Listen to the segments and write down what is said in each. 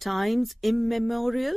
times immemorial,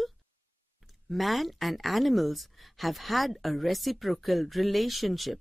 man and animals have had a reciprocal relationship,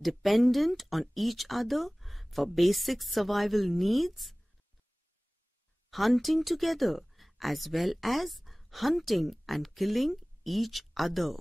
dependent on each other for basic survival needs, hunting together as well as hunting and killing each other.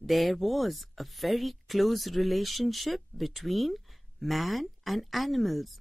There was a very close relationship between man and animals.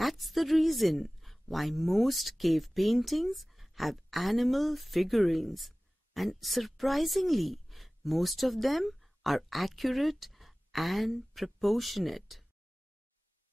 That's the reason why most cave paintings have animal figurines and surprisingly most of them are accurate and proportionate.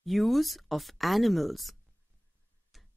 Use of animals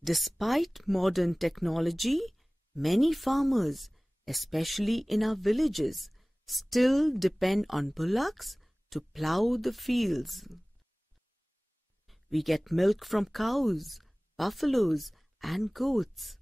Despite modern technology, many farmers, especially in our villages, still depend on bullocks to plough the fields. We get milk from cows, buffaloes, and goats.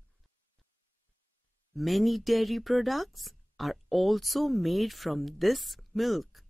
Many dairy products are also made from this milk.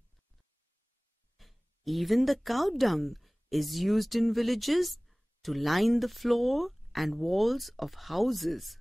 Even the cow dung is used in villages to line the floor and walls of houses.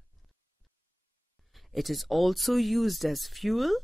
It is also used as fuel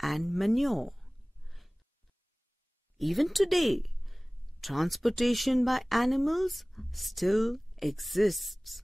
and manure. Even today, transportation by animals still exists.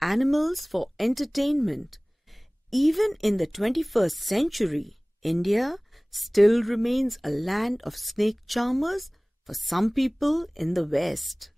Animals for entertainment. Even in the 21st century, India still remains a land of snake charmers for some people in the West.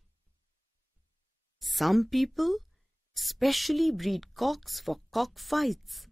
Some people specially breed cocks for cockfights.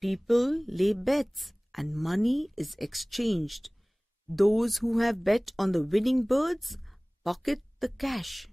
People lay bets and money is exchanged. Those who have bet on the winning birds pocket the cash.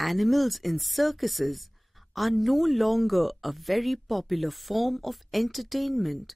Animals in circuses are no longer a very popular form of entertainment.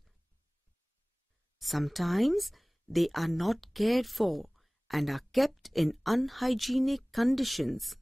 Sometimes they are not cared for and are kept in unhygienic conditions.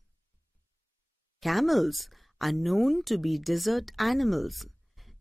Camels are known to be desert animals.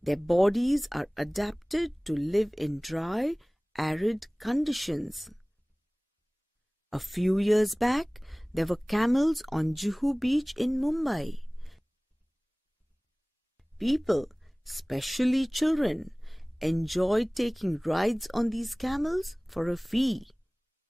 Their bodies are adapted to live in dry, arid conditions. A few years back, there were camels on Juhu beach in Mumbai. People, especially children, enjoyed taking rides on these camels for a fee.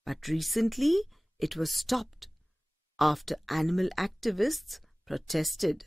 But recently it was stopped after animal activists protested.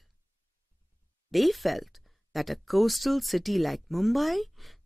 They felt that a coastal city like Mumbai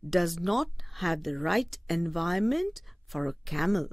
does not have the right environment for a camel.